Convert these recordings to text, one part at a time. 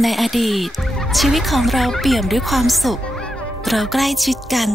ในอดีต ชีวิตของเราเปี่ยมด้วยความสุข เราใกล้ชิดกัน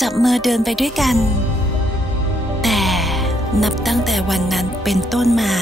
จับมือเดินไปด้วยกัน แต่นับตั้งแต่วันนั้นเป็นต้นมา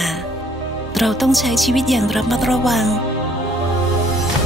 เราต้องใช้ชีวิตอย่างระมัดระวัง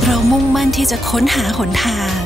เรามุ่งมั่นที่จะค้นหาหนทาง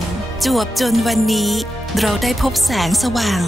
จวบจนวันนี้ เราได้พบแสงสว่าง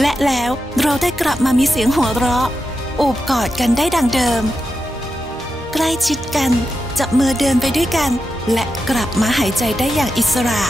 และแล้วเราได้กลับมามีเสียงหัวเราะโอบกอดกันได้ดังเดิม ใกล้ชิดกัน จับมือเดินไปด้วยกัน และกลับมาหายใจได้อย่างอิสระ